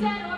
dead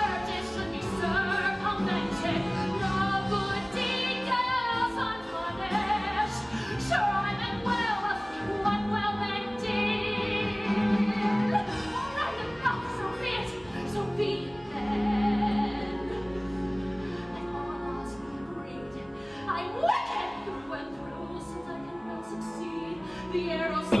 I'm wicked! Went through since I did succeed. The arrows.